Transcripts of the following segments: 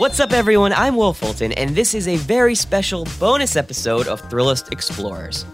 What's up, everyone? I'm Will Fulton, and this is a very special bonus episode of Thrillist Explorers.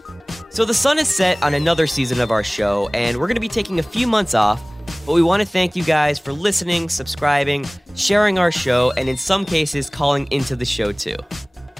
So, the sun is set on another season of our show, and we're going to be taking a few months off, but we want to thank you guys for listening, subscribing, sharing our show, and in some cases, calling into the show too.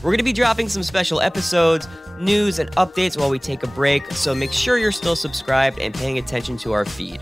We're going to be dropping some special episodes, news, and updates while we take a break, so make sure you're still subscribed and paying attention to our feed.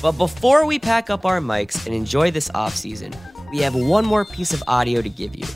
But before we pack up our mics and enjoy this off season, we have one more piece of audio to give you.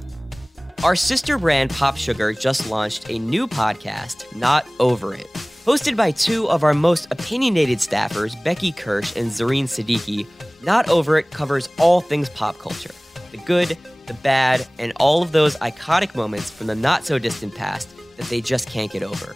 Our sister brand Pop Sugar just launched a new podcast, Not Over It. Hosted by two of our most opinionated staffers, Becky Kirsch and Zareen Siddiqui, Not Over It covers all things pop culture the good, the bad, and all of those iconic moments from the not so distant past that they just can't get over.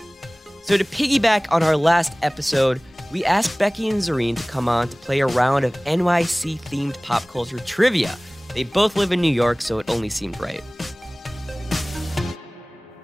So, to piggyback on our last episode, we asked Becky and Zareen to come on to play a round of NYC themed pop culture trivia. They both live in New York, so it only seemed right.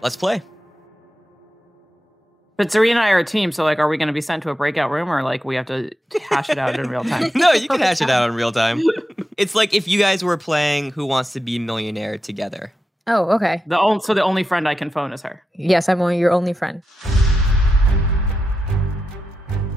Let's play. But Zareen and I are a team, so like, are we going to be sent to a breakout room, or like we have to hash it out in real time? No, you can hash it out in real time. It's like if you guys were playing Who Wants to Be a Millionaire together. Oh, okay. The only, so the only friend I can phone is her. Yes, I'm only your only friend.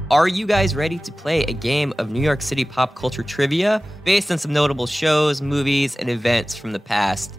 Are you guys ready to play a game of New York City pop culture trivia based on some notable shows, movies, and events from the past,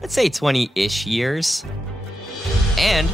let's say 20 ish years? And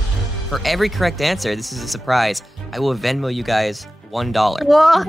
for every correct answer, this is a surprise, I will Venmo you guys $1. What?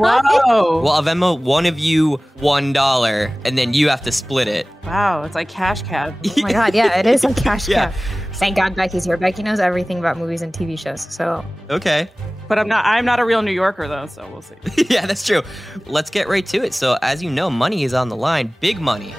Whoa! Well, I'll Venmo one of you $1, and then you have to split it. wow, it's like cash cab. Oh my god, yeah, it is like cash Yeah. cow. Thank God Becky's here. Becky knows everything about movies and TV shows. So Okay. But I'm not. I'm not a real New Yorker though, so we'll see. yeah, that's true. Let's get right to it. So, as you know, money is on the line. Big money.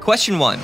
Question one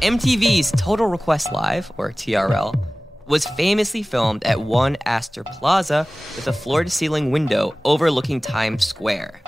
MTV's Total Request Live, or TRL, was famously filmed at One Astor Plaza with a floor to ceiling window overlooking Times Square.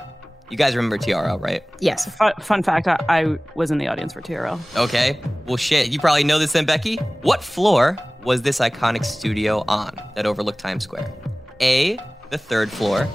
You guys remember TRL, right? yes, Fun, fun fact: I, I was in the audience for TRL. Okay. Well, shit. You probably know this then, Becky. What floor was this iconic studio on that overlooked Times Square? A, the third floor,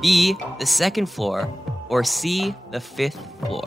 B, the second floor, or C, the fifth floor?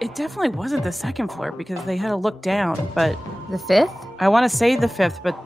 It definitely wasn't the second floor because they had to look down. But the fifth. I want to say the fifth, but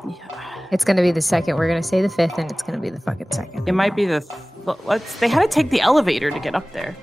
It's gonna be the second. We're gonna say the fifth, and it's gonna be the fucking second. it might be the. Th- let's. They had to take the elevator to get up there.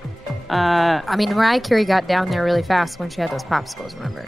Uh, I mean, Mariah Carey got down there really fast when she had those popsicles. Remember?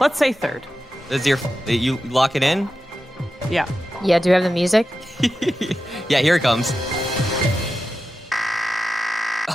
let's say third. Is your you lock it in? Yeah. Yeah. Do you have the music? yeah, here it comes.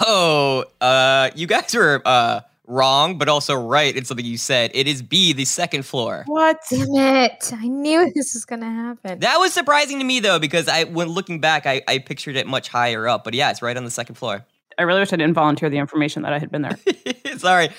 Oh, uh, you guys were uh wrong, but also right in something you said. It is B, the second floor. What? Damn it! I knew this was gonna happen. That was surprising to me though, because I when looking back, I, I pictured it much higher up. But yeah, it's right on the second floor. I really wish I didn't volunteer the information that I had been there. Sorry.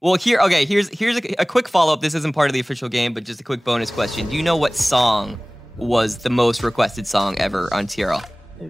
Well, here, okay. Here's here's a, a quick follow up. This isn't part of the official game, but just a quick bonus question. Do you know what song was the most requested song ever on TRL?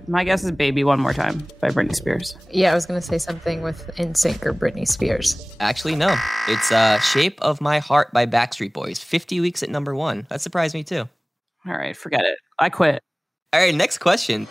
My guess is "Baby One More Time" by Britney Spears. yeah, I was gonna say something with NSYNC or Britney Spears. Actually, no. It's uh, "Shape of My Heart" by Backstreet Boys. Fifty weeks at number one. That surprised me too. All right, forget it. I quit. All right, next question.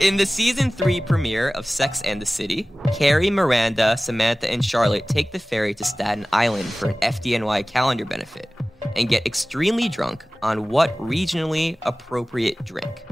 In the season three premiere of Sex and the City, Carrie, Miranda, Samantha, and Charlotte take the ferry to Staten Island for an FDNY calendar benefit and get extremely drunk on what regionally appropriate drink?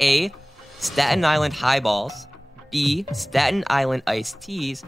A. Staten Island highballs, B. Staten Island iced teas,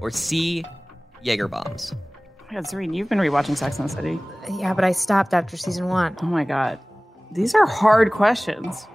or C. Jaeger bombs? My God, Zareen, you've been rewatching Sex and the City. Yeah, but I stopped after season one. Oh my God. These are hard questions.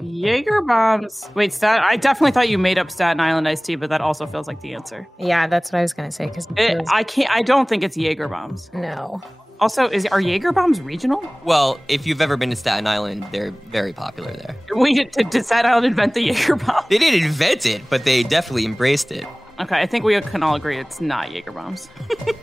Jaeger bombs. Wait, Stat. I definitely thought you made up Staten Island iced tea, but that also feels like the answer. Yeah, that's what I was gonna say. Because I can't. I don't think it's Jaeger bombs. no, Also, is are Jaeger bombs regional? Well, if you've ever been to Staten Island, they're very popular there. We did, did, did Staten Island invent the Jaeger bomb? They didn't invent it, but they definitely embraced it. Okay, I think we can all agree it's not Jaeger bombs.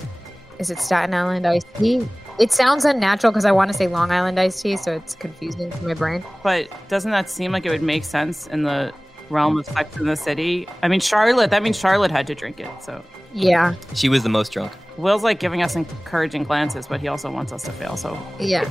is it Staten Island iced tea? It sounds unnatural because I want to say Long Island iced tea, so it's confusing to my brain. But doesn't that seem like it would make sense in the realm of Sex in the City? I mean, Charlotte. That means Charlotte had to drink it. So Yeah, She was the most drunk. Will's like giving us encouraging glances, but he also wants us to fail. So yeah.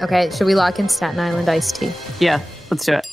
Okay, should we lock in Staten Island iced tea? yeah, let's do it.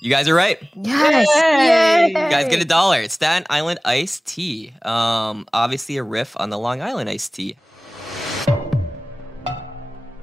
You guys are right. Yes. Yay! You guys get a dollar. It's Staten Island iced tea. Um, obviously a riff on the Long Island iced tea.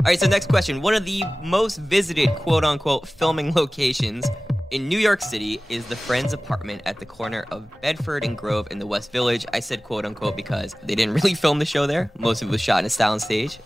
All right, so next question. One of the most visited quote unquote filming locations in New York City is the Friends apartment at the corner of Bedford and Grove in the West Village. I said quote unquote because they didn't really film the show there. Most of it was shot in a sound stage.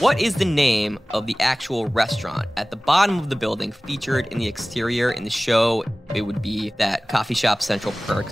What is the name of the actual restaurant at the bottom of the building featured in the exterior in the show? It would be that coffee shop Central Perk.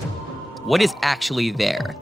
What is actually there?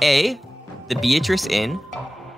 A. The Beatrice Inn.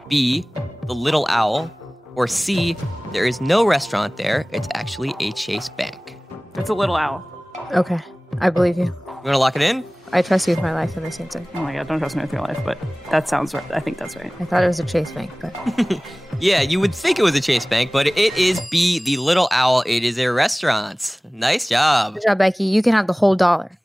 B. The Little Owl. Or C. There is no restaurant there. It's actually a Chase Bank. It's a little owl. Okay, I believe you. You want to lock it in? I trust you with my life in this answer. Oh my god, don't trust me with your life, but that sounds right. I think that's right. I thought it was a Chase Bank, but Yeah, you would think it was a Chase Bank, but it is B. The Little Owl. It is a restaurant. Nice job. good job, Becky. You can have the whole dollar.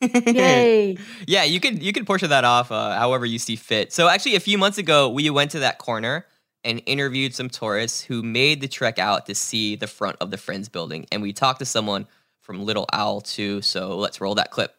Yay! Yeah, you could you could portion that off uh, however you see fit. So actually, a few months ago, we went to that corner and interviewed some tourists who made the trek out to see the front of the Friends building, and we talked to someone from Little Owl too. So let's roll that clip.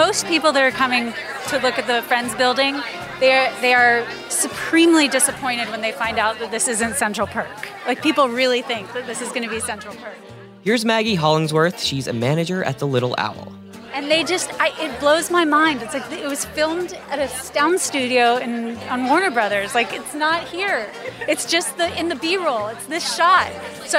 most people that are coming to look at the Friends building, they're they are supremely disappointed when they find out that this isn't Central Perk. Like people really think that this is going to be Central Perk, Here's Maggie Hollingsworth. She's a manager at the Little Owl. And they just I, it blows my mind. It's like it was filmed at a sound studio in on Warner Brothers. Like it's not here. It's just the in the B-roll. It's this shot. So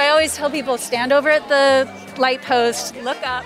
I always tell people stand over at the light post, look up.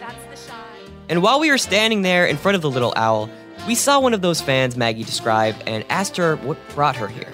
That's the shot. And while we were standing there in front of the Little Owl, we saw one of those fans Maggie described and asked her what brought her here.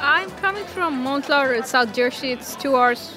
I'm coming from Montclair, South Jersey. It's two hours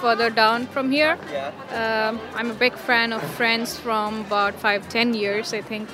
further down from here. Um, I'm a big fan of Friends from about five, ten years, I think.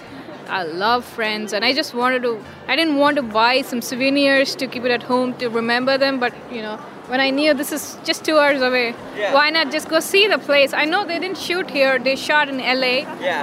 I love Friends, and I just wanted to. I didn't want to buy some souvenirs to keep it at home to remember them, but you know, when I knew this is just two hours away, why not just go see the place? I know they didn't shoot here; they shot in LA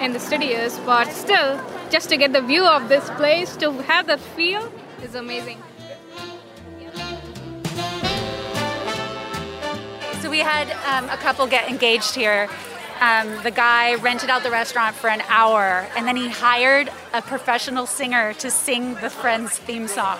in the studios, but still, just to get the view of this place, to have that feel, is amazing. We had um, a couple get engaged here. Um, the guy rented out the restaurant for an hour, and then he hired a professional singer to sing the Friends theme song.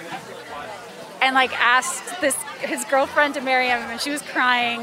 And like asked this his girlfriend to marry him, and she was crying.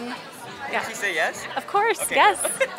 Yeah, Did she say yes? of course, yes.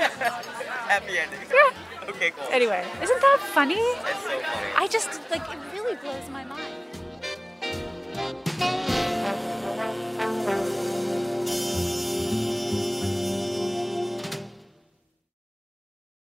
Happy ending. Yeah. Okay, cool. Anyway, isn't that funny? That's so funny. I just like it really blows my mind.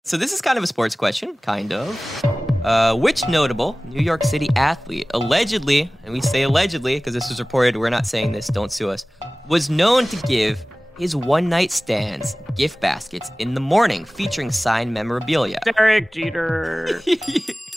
So this is kind of a sports question, kind of. Uh, which notable New York City athlete allegedly, and we say allegedly because this was reported, we're not saying this, don't sue us, was known to give his one night stands gift baskets in the morning featuring signed memorabilia? Derek Jeter.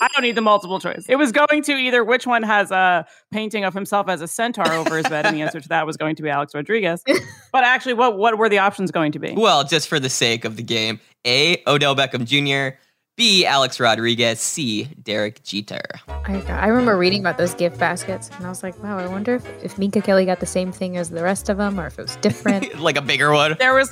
I don't need the multiple choice. It was going to either which one has a painting of himself as a centaur over his bed, and the answer to that was going to be Alex Rodriguez. But actually, what what were the options going to be? Well, just for the sake of the game, A. Odell Beckham Jr., B. Alex Rodriguez, C. Derek Jeter. I, I remember reading about those gift baskets, and I was like, wow, I wonder if, if Minka Kelly got the same thing as the rest of them, or if it was different. like a bigger one. There was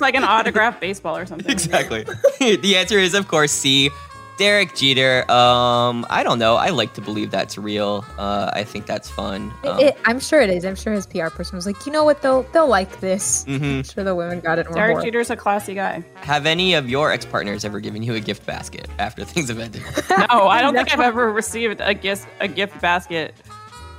like an autographed baseball or something. Exactly. the answer is, of course, C. Derek Jeter. Um, I don't know. I like to believe that's real. Uh, I think that's fun. Um, It, I'm sure it is. I'm sure his PR person was like, you know what? They'll they'll like this. mhm. I'm sure the women got it. and Derek horrible. Jeter's a classy guy. Have any of your ex partners ever given you a gift basket after things have ended? No, I don't think I've ever received a gift a gift basket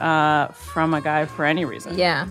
uh, from a guy for any reason. Yeah,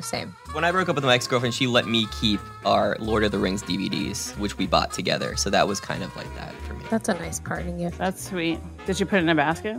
same. When I broke up with my ex girlfriend, she let me keep our Lord of the Rings DVDs, which we bought together. So that was kind of like that for me. That's a nice parting gift. That's sweet. Did you put it in a basket?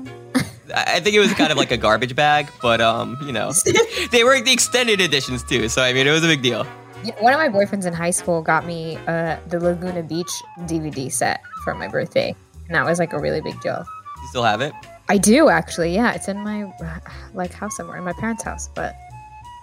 I I think it was kind of like a garbage bag, but um, you know, they were the extended editions too. So I mean, it was a big deal. Yeah, One of my boyfriends in high school got me uh, the Laguna Beach DVD set for my birthday, and that was like a really big deal. You still have it? I do actually. Yeah, it's in my uh, like house somewhere in my parents' house, but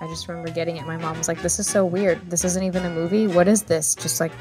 I just remember getting it. My mom was like, "This is so weird. This isn't even a movie. What is this? Just like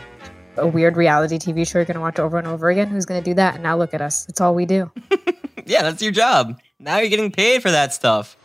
a weird reality TV show you're gonna watch over and over again. Who's gonna do that? And now look at us. It's all we do." Yeah, that's your job. Now you're getting paid for that stuff.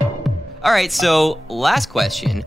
All right, so last question.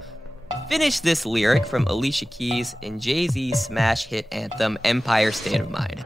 Finish this lyric from Alicia Keys in Jay Z's smash hit anthem Empire State of Mind.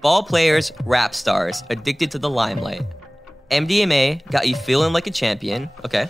Ball players, rap stars, addicted to the limelight. MDMA got you feeling like a champion. Okay.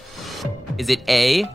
Is it A,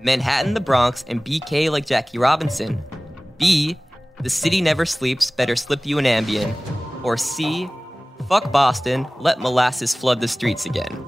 Manhattan, the Bronx, and BK like Jackie Robinson? B, the city never sleeps, better slip you an Ambien? Or C, fuck Boston, let molasses flood the streets again?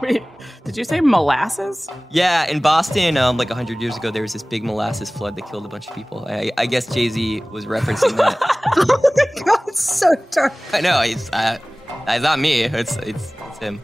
Wait, did you say molasses? Yeah, in Boston, um, like 100 years ago, there was this big molasses flood that killed a bunch of people. I, I guess Jay Z was referencing that. oh my god, it's so dark. I know, it's, uh, it's not me, it's, it's, it's him.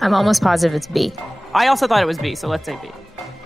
I'm almost positive it's B. I also thought it was B, so let's say B.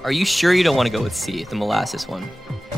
Are you sure you don't want to go with C, the molasses one?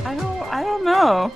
I don't I don't know.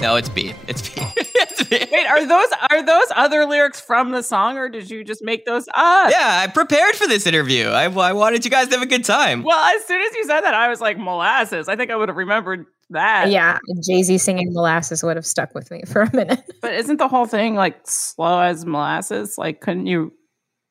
No, it's B. It's B. it's B. Wait, are those are those other lyrics from the song or did you just make those up? Yeah, I prepared for this interview. I, I wanted you guys to have a good time. Well, as soon as you said that, I was like molasses. I think I would have remembered that. Yeah, Jay Z singing molasses would have stuck with me for a minute. But isn't the whole thing like slow as molasses? Like, couldn't you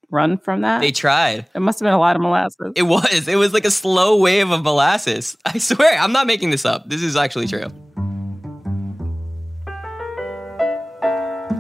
run from that? They tried. it must have been a lot of molasses. It was. It was like a slow wave of molasses. I swear, I'm not making this up. This is actually true.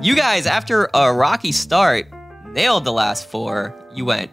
You guys, after a rocky start, nailed the last four. You went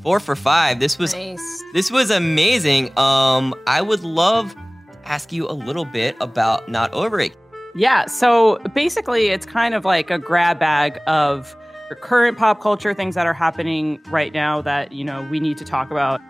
four for five. This was Nice. this was amazing. Um, I would love to ask you a little bit about Not Over It. Yeah, so basically, it's kind of like a grab bag of current pop culture things that are happening right now that you know we need to talk about.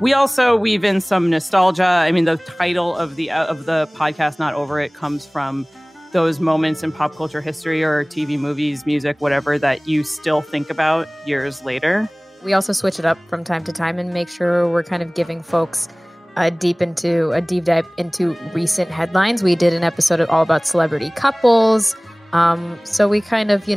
We also weave in some nostalgia. I mean, the title of the uh, of the podcast, "Not Over It," comes from those moments in pop culture history or TV, movies, music, whatever that you still think about years later. We also switch it up from time to time and make sure we're kind of giving folks a deep into a deep dive into recent headlines. We did an episode all about celebrity couples. Um, so we kind of, you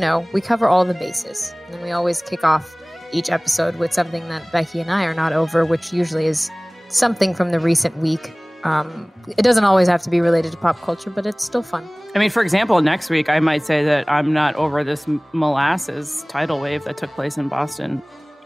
know, we cover all the bases. And we always kick off each episode with something that Becky and I are not over, which usually is something from the recent week. Um, it doesn't always have to be related to pop culture, but it's still fun. I mean, for example, next week I might say that I'm not over this molasses tidal wave that took place in Boston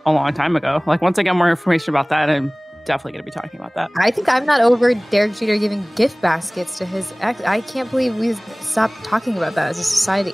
a long time ago. Like, once I get more information about that, I'm definitely going to be talking about that. I think I'm not over Derek Jeter giving gift baskets to his ex. I can't believe we've stopped talking about that as a society.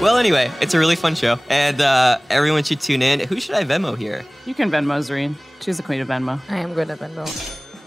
Well, anyway, it's a really fun show, and uh, everyone should tune in. Who should I Venmo here? You can Venmo Zareen. She's the queen of Venmo. I am good at Venmo.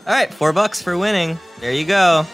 All right, four bucks for winning. There you go.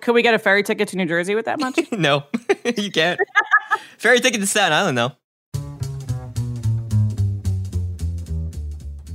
Could we get a ferry ticket to New Jersey with that much? no, you can't. Ferry ticket to Staten Island, though.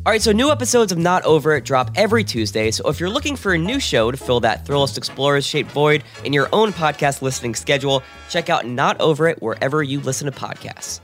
All right, so new episodes of Not Over It drop every Tuesday. So if you're looking for a new show to fill that Thrillist Explorers shaped void in your own podcast listening schedule, check out Not Over It wherever you listen to podcasts.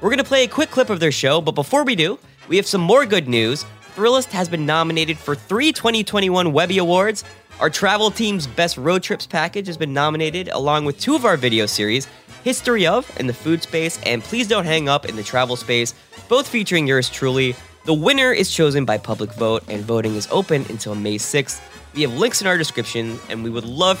We're going to play a quick clip of their show, but before we do, we have some more good news. Thrillist has been nominated for three 2021 Webby Awards. Our travel team's Best Road Trips package has been nominated, along with two of our video series History of in the food space and Please Don't Hang Up in the travel space, both featuring yours truly. The winner is chosen by public vote, and voting is open until May 6th. We have links in our description, and we would love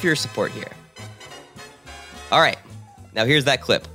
for your support here. All right, now here's that clip.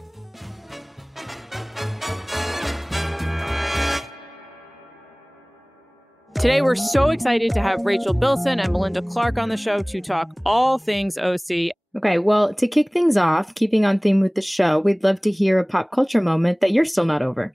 Today, we're so excited to have Rachel Bilson and Melinda Clarke on the show to talk all things OC. Okay, well, to kick things off, keeping on theme with the show, we'd love to hear a pop culture moment that you're still not over.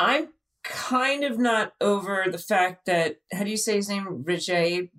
I'm kind of not over the fact that how do you say his name? Regé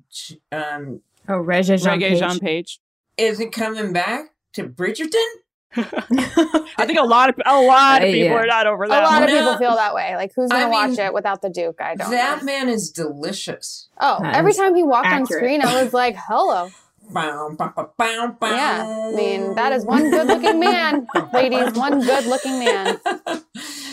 um Oh, Regé Jean Regé Page. Jean Page. isn't coming back to Bridgerton? I think a lot of a lot of Uh, people yeah. are not over that. A lot one. of people feel that way. Like, who's gonna watch mean, it without the Duke? I don't. That know. man is delicious. Oh, That every time he walked on screen, I was like, "Hello." Bow, bow, bow, bow, bow. Yeah, I mean, that is one good-looking man, ladies. One good-looking man.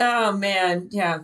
Oh man, yeah.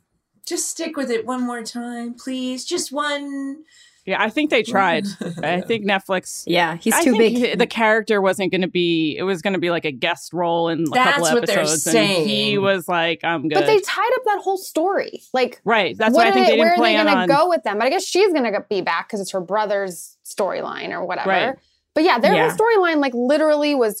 Just stick with it one more time, please. Just one. Yeah, I think they tried. I think Netflix. Yeah, he's I too think big. The character wasn't going to be. It was going to be like a guest role in a That's couple what they're episodes, and saying. he was like, "I'm good." But they tied up that whole story. Like, right. That's what why I think they, they where didn't are they plan going on. to go with them? But I guess she's going to be back because it's her brother's storyline or whatever. Right. But yeah, their Yeah. storyline like literally was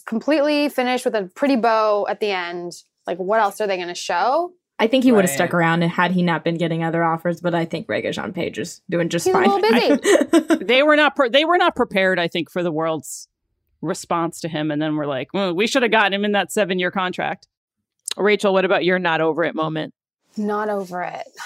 completely finished with a pretty bow at the end. Like, what else are they going to show? I think he would have stuck around and had he not been getting other offers, but I think Regé Jean Page is doing just He's a fine. little busy. they were not. Pre- they were not prepared. I think for the world's response to him, and then we're like, well, we should have gotten him in that seven-year contract. Rachel, what about your not over it moment? Not over it.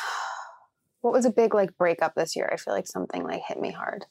What was a big like breakup this year? I feel like something like hit me hard.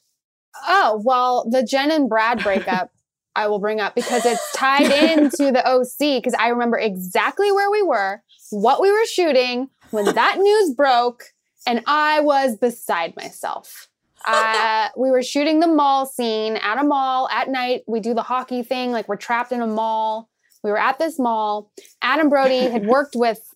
Oh, well, the Jen and Brad breakup I will bring up because it's tied into the OC because I remember exactly where we were, what we were shooting when that news broke, and I was beside myself. Uh, we were shooting the mall scene at a mall at night. We do the hockey thing, like we're trapped in a mall. We were at this mall. Adam Brody had worked with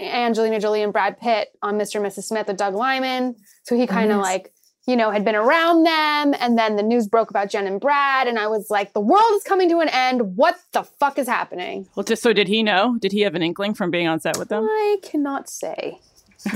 Angelina Jolie and Brad Pitt on Mr. and Mrs. Smith with Doug Liman. So he kind of yes. like, you know, had been around them. And then the news broke about Jen and Brad. And I was like, the world is coming to an end. What the fuck is happening? Well, just so did he know? Did he have an inkling from being on set with them? I cannot say.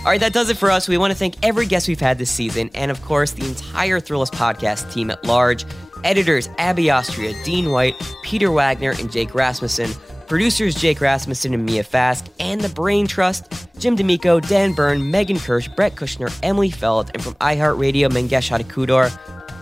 All right, that does it for us. We want to thank every guest we've had this season, and of course, the entire Thrillist podcast team at large. Editors Abby Austria, Dean White, Peter Wagner, and Jake Rasmussen. Producers Jake Rasmussen and Mia Fask, and the Brain Trust, Jim D'Amico, Dan Byrne, Megan Kirsch, Brett Kushner, Emily Feld, and from iHeartRadio, Mangesh Hattikudur.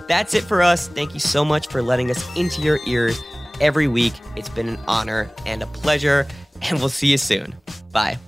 That's it for us. Thank you so much for letting us into your ears every week. It's been an honor and a pleasure, and we'll see you soon. Bye.